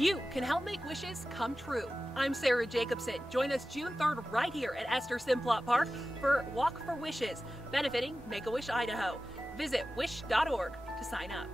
You can help make wishes come true. I'm Sarah Jacobsen. Join us June 3rd right here at Esther Simplot Park for Walk for Wishes, benefiting Make-A-Wish Idaho. Visit wish.org to sign up.